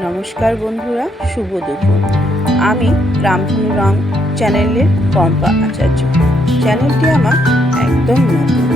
নমস্কার বন্ধুরা, শুভ দুপুর। আমি রামধনু রং চ্যানেলের পম্পা আচার্য। চ্যানেলটি আমার একদম নতুন।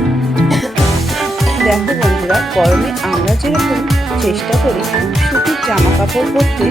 দেখো বন্ধুরা, গরমে আমরা যেরকম চেষ্টা করি সুতির জামা কাপড় পরতে,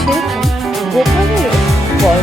সেরকম গোপালেরও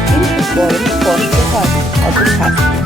কিন্তু গরমে কষ্ট হয় অত শাস্তি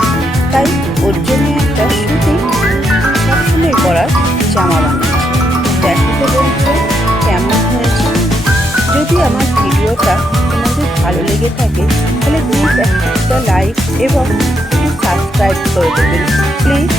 তাই ওর জন্য একটা সুতি সবসময় পরার জামা বানাচ্ছি দেখো তো বন্ধুরা ভালো লেগে থাকে তাহলে প্লিজ একটা লাইক এবং সাবস্ক্রাইব করে দেবেন। প্লিজ